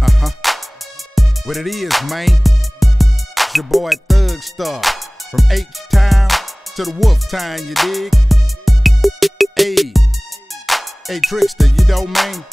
Uh huh. What it is, man. It's your boy Thugstar. From H Town to the Wolf Town, you dig? Hey, hey, Trickster, you know, man.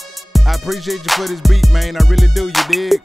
I appreciate you for this beat, man. I really do, you dig?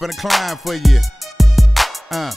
Been a climb for you. Uh.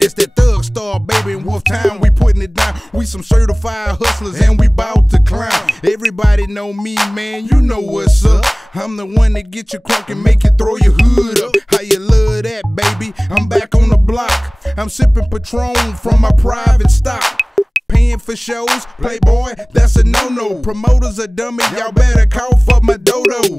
It's that Thugstar, baby, in Wolf Town. We putting it down. We some certified hustlers and we bout to climb. Everybody know me, man. You know what's up. I'm the one that get you crunk and make you throw your hood up. How you love that, baby? I'm back on the block. I'm sipping Patron from my private stock paying for shows. Playboy, that's a no-no. Promoters are dummy, y'all better call for my dodo.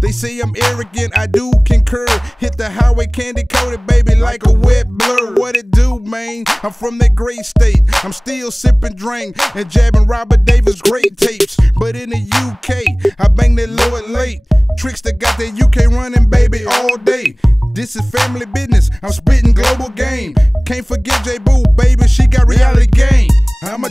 They say I'm arrogant, I do concur. Hit the highway candy coated, baby, like a wet blur. What it do, man? I'm from that great state. I'm still sipping drink and jabbing Robert Davis great tapes. But in the UK, I bang that low late. Tricks that got that UK running, baby, all day. This is family business. I'm spitting global game. Can't forget J Boo, baby. She got reality game. I'm a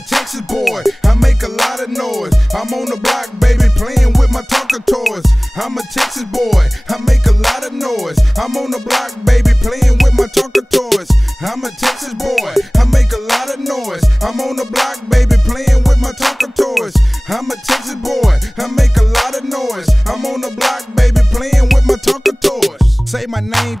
Texas boy. I make a lot of noise. I'm on the block, baby, playing with my Tonka toys. I'm a Texas boy. I make a lot of noise. I'm on the block, baby, playing with my Tonka toys. I'm a Texas boy. I make a lot of noise. I'm on the block, baby, playing with my Tonka toys. I'm a Texas boy. I make a lot of noise. I'm on the block, baby, playing with my Tonka toys. Say my name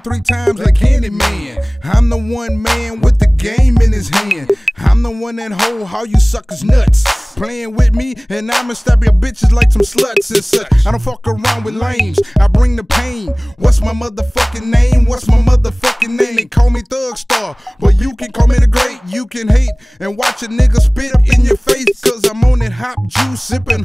three times like Candyman. I'm the one man with the game in his hand. I'm the one that hold all you suckers nuts. Playing with me, and I'ma stab your bitches like some sluts and such. I don't fuck around with lames, I bring the pain. What's my motherfucking name? What's my motherfucking name? They call me Thugstar, but you can call me the great. You can hate and watch a nigga spit up in your face, cause I'm on that hop juice, sipping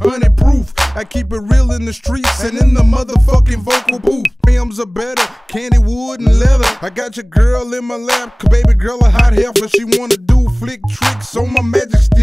honey proof. I keep it real in the streets and in the motherfucking vocal booth. Rims are better, candy wood and leather. I got your girl in my lap, baby girl a hot heifer. She wanna do flick tricks on my magic.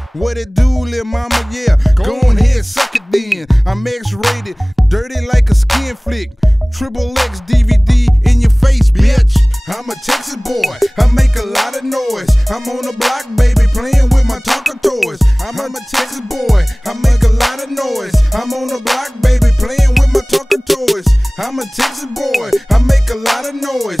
What it do, little mama? Yeah, go on ahead, suck it then. I'm X-rated, dirty like a skin flick. Triple X DVD in your face, bitch. I'm a Texas boy, I make a lot of noise. I'm on the block, baby, playing with my Tonka toys. I'm, I'm a Texas boy, I make a lot of noise. I'm on the block, baby, playing with my Tonka toys. I'm a Texas boy, I make a lot of noise.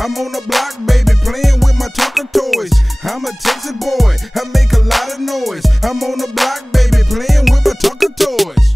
I'm on the block, baby, playing with my Tonka toys. I'm a Texas boy, I make a lot of noise. I'm on the block, baby, playing with my Tonka toys.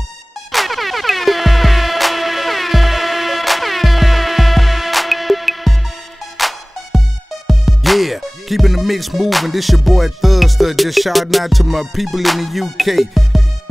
Yeah, keeping the mix moving. This your boy Thugstar. Just shouting out to my people in the UK.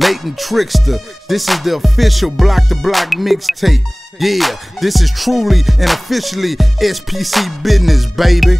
Leighton Trickster. This is the official Block to Block mixtape. Yeah, this is truly and officially SPC business, baby.